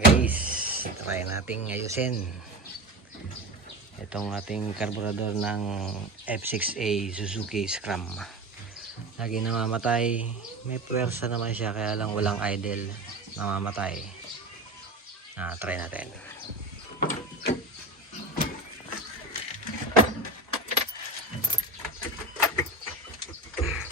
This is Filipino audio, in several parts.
Guys, try nating ayusin. Itong ating karburador ng F6A Suzuki Scrum. Lagi namamatay. May puwersa naman siya kaya lang walang idle. Namamatay. Ah, try natin.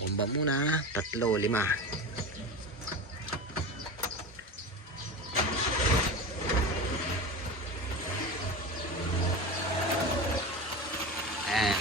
Bomba muna. Tatlo, lima. Ayan.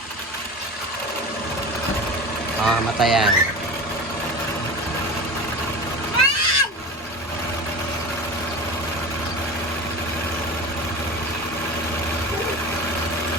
Makamatay yan.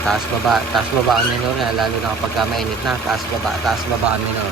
Taas baba, taas baba ang minor na lalo na kapag ka mainit na, taas baba, taas baba ang minor.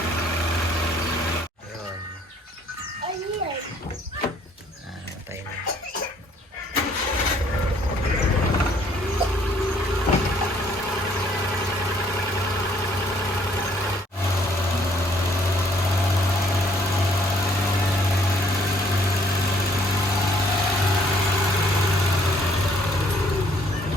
Ayun. Ah, matay na.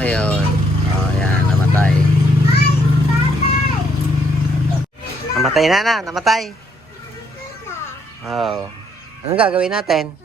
Ayun. Oh, yan, namatay. Namatay na na, namatay. Oh. Anong gagawin natin?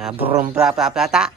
Ah, brum bra pra plata.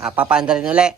Ah, papaanda rin uli.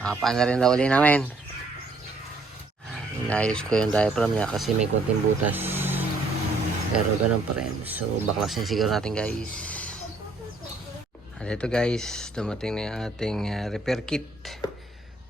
Ah, papaanda rin daw uli namin. Inayos ko yung diaphragm niya kasi may konting butas. Pero ganun pa rin. So, baklasin siguro natin guys. At ito guys, dumating na yung ating uh, repair kit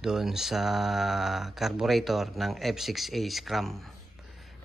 doon sa carburetor ng F6A Scrum.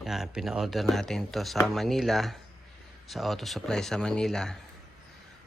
Yan, pina-order natin to sa Manila, sa auto supply sa Manila.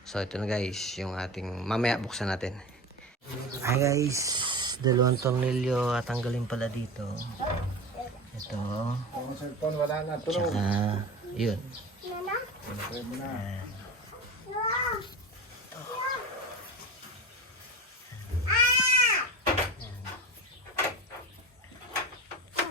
So ito na guys, yung ating, mamaya buksan natin. Hi guys, dalawang tornilyo at tanggalin pala dito. Ito. Tsaka, yun. Ayan.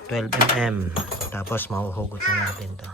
12mm tapos mahuhugot na natin to.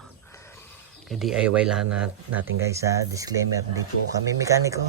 Kaya DIY lang na, natin guys sa disclaimer hindi po kami mekaniko.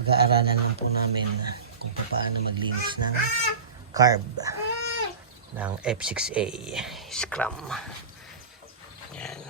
Pag-aaralan lang po namin kung paano maglinis ng carb ng F6A Scrum. Yan.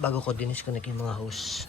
Bago ko dinisconnect yung mga hose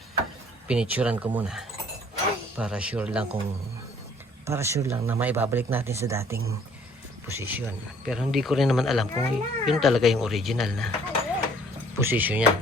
pinituran ko muna para sure lang kung para sure lang na maibabalik natin sa dating posisyon. Pero hindi ko rin naman alam kung yun talaga yung original na posisyon yan.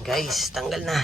Guys, tanggal na.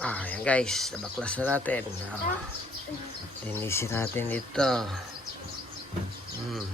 Ah, yan guys, nabaklas na natin. Ah, linisin natin ito. Hmm.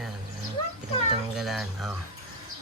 Yan, ah, pinagtanggalan. Oh.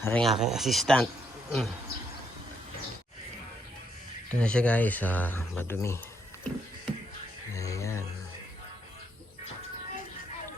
Haring aking assistant. Hmm. Ito na siya guys, ah, madumi. Ayan.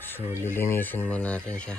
So, lilinisin muna natin siya.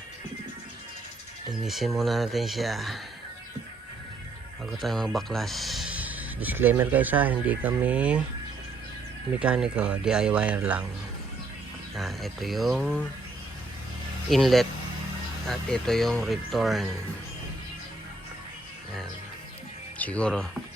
Linisin muna natin siya. Bago tayo magbaklas. Disclaimer guys ha, hindi kami mekaniko, DIY lang. Ah, ito yung inlet at ito yung return. Ayan. Siguro.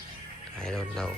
I don't know.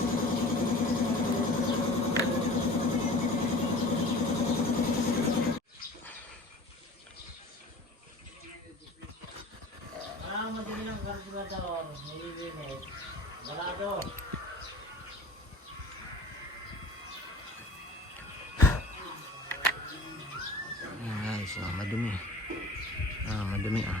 Ah, madumi ah.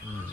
Hmm.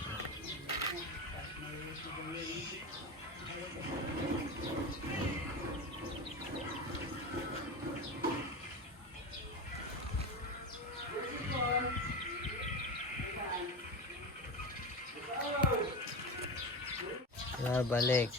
Babalik.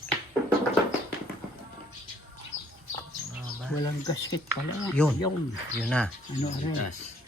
Walang gasket pala. Yun. Yun. Yun na. Ano aray?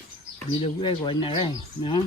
bilog eh, kuha na rin. No?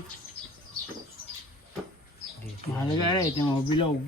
Mahalaga rin, ito mo bilog.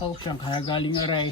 Hawak siyang karagaling aray.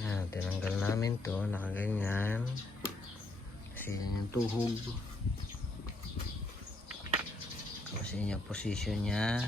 Yan, tinanggal namin to, nakaganyan. Kasi yun yung tuhog. Kasi yun yung position niya.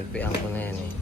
Tinagpian ko na yan eh.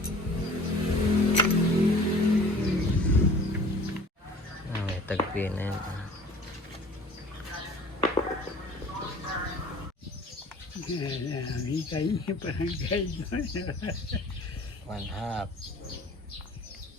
Ah, may tagpi na yan. Hintay niyo parang gano'n. One half.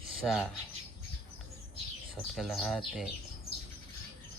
Isa. Isa't kalahati.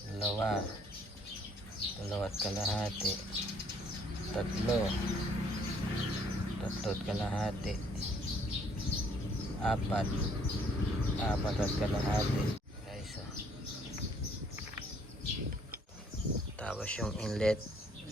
Dalawa. Dalawa't kalahati. Tatlo. Tatlo't kalahati. Apat. Apat at kalahati. Guys, ah. Tapos yung inlet,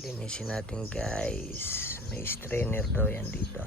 linisin natin guys. May strainer daw yan dito.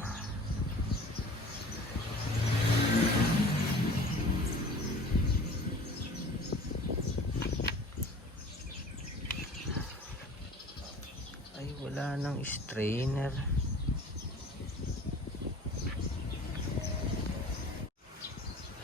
Ay, wala nang strainer.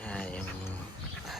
Ah, yung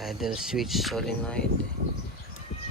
idle switch solenoid.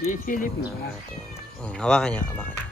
Isilip mo Tingnan ba? natin. Hmm, hawakan niya, hawakan niya.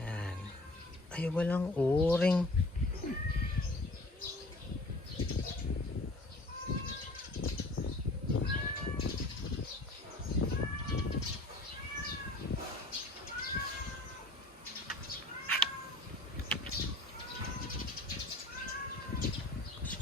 Yan. Ay, walang uring.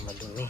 Madumi.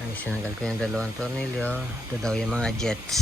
Ay, sinanggal ko yung dalawang tornilyo. Ito daw yung mga jets.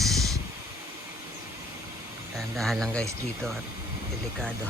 Tandahan lang guys dito at delikado.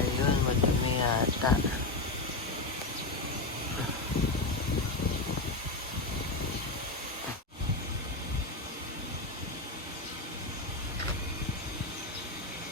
Ayun, madumi yata.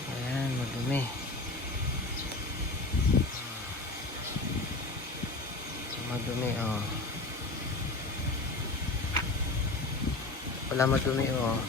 Ayan, madumi. Madumi, oh. Wala madumi, oh.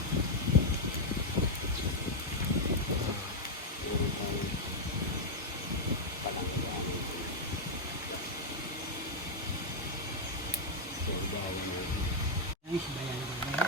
Nice ba yan? ba?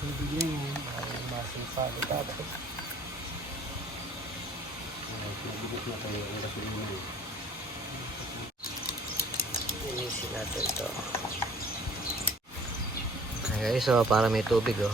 Tubig lang yan. Ay, masipag tapos. Mabigat na tayo ang gasolina. Linisin natin to. Ay guys, so para may tubig, oh.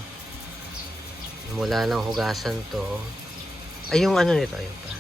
Mula ng hugasan to. Ay, yung ano nito, ayun pa.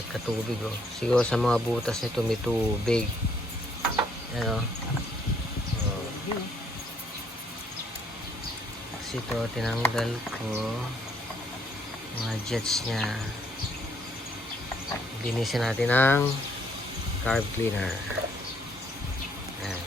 Pagkatubig, oh. Siguro sa mga butas nito may tubig. Ano? Oh. Kasi ito, tinanggal ko mga jets niya. Linisin natin ang carb cleaner. Ayan.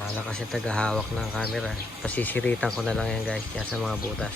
Wala kasi tagahawak ng camera. Pasisiritan ko na lang yan guys kaya sa mga butas.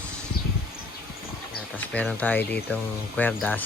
Ayan, tapos meron tayo ditong kwerdas.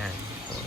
Ayan.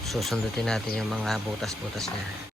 Susundutin natin yung mga butas-butas niya.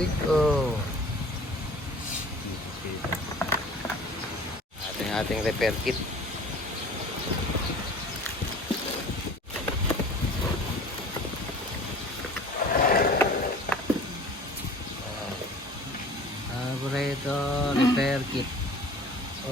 May tubig oh. Ating ating repair kit. Carburetor repair kit.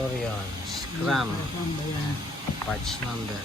Orion Scrum parts number.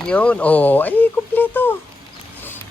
Yun, oh, ay, kumpleto.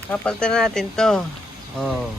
Kapalitan natin to. Oh.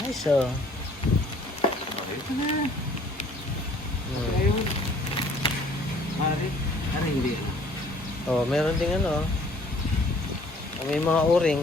Nice, oh. Ito na. Hmm. Ayun. Mari. Ano hindi? Oh, meron ding ano. oh. May mga o-ring.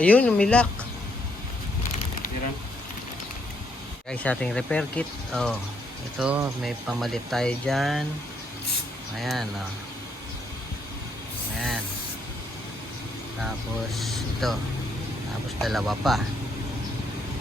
Ayun, umilak. Tira. Guys, ating repair kit. Oh, ito, may pamalit tayo dyan. Ayan, oh. Ayan. Tapos, ito. Tapos, dalawa pa.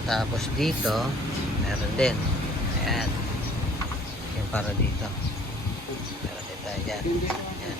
Tapos, dito, meron din. Ayan. Yung para dito. Meron din tayo dyan. Ayan.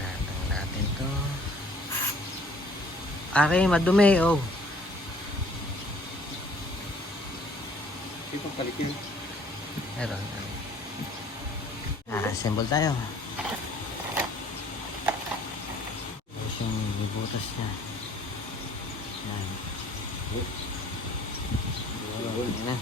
Natang natin to. Okay, madumi, oh. Ito palikin. Meron. Ah, assemble tayo. Tapos yung bibutas niya. Yan. Yan na.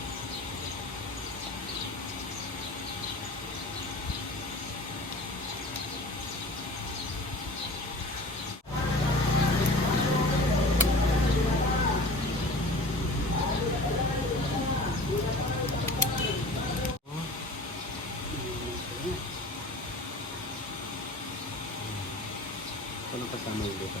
Ano kasama yung dito?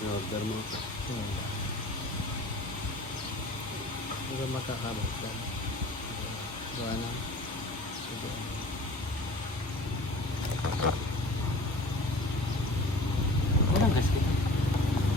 In-order mo. Hmm. Ko makakabot yan. Gawa na. Sige. Walang gasket.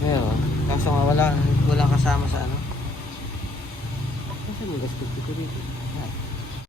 Meron. Kaso nga wala, wala kasama sa ano. Kasi may gasket dito dito.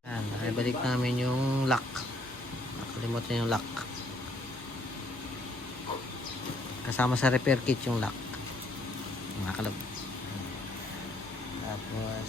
Yan, nakibalik namin yung lock. Nakalimutan yung lock. Kasama sa repair kit yung lock. Mga kalab. Tapos,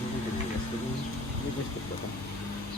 Hindi may gasket mo. May gasket ba pa?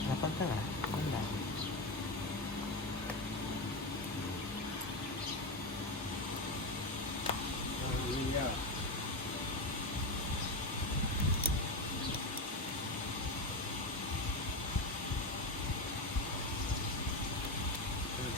dapat ka na. Wala. Yeah.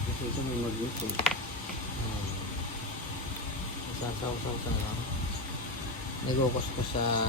Kasi ito may magnet eh. Hmm. Sasaw-saw ka lang. Nagukos ko sa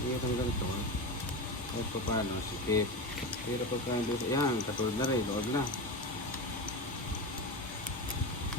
Hindi itong ganito. Kahit pa paano, sikip. Pero pagka dito, yan, katulad na rin, luwag na.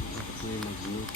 Tapos may magnet.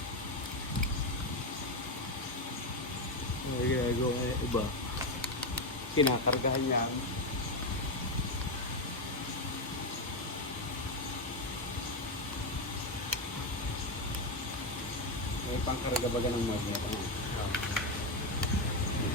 May ginagawa iba. Kinakargahan yan. May pangkarga baga ng magnet.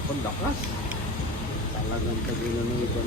Ang lakas. Talagang tagino ng iba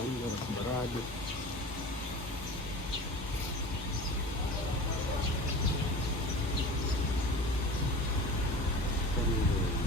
na. Hindi mo kanya, barado.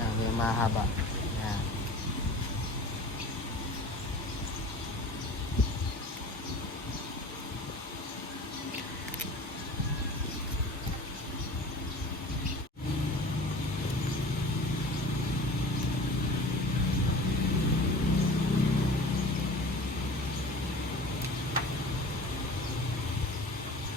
Ah, may mahaba.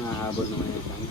Nahabol naman yung pan.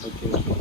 Pagkilaki.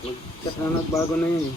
Magkat na nagbago na yun eh.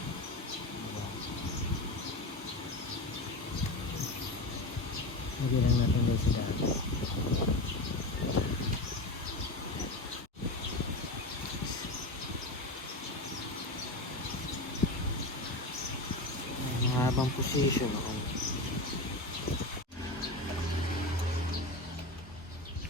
Hindi lang natin dahil sa dati. May mahabang position ako.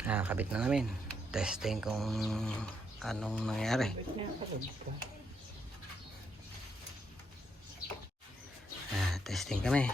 Ah, kabit na namin. Testing kung anong nangyari. Ah, testing kami.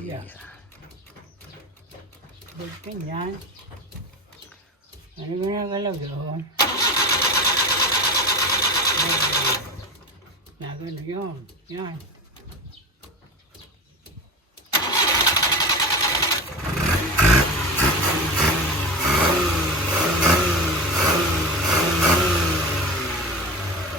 Iya. Bukti yan. Ano ba nagalaw doon? Yun. Yan.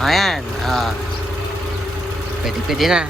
Ayan, ah. pwede-pwede na.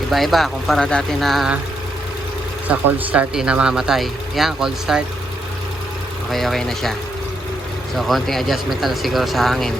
Iba-iba, kumpara dati na sa cold start eh, namamatay. Yan, cold start. Okay, okay na siya. So, konting adjustment lang siguro sa hangin.